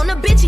on a bitch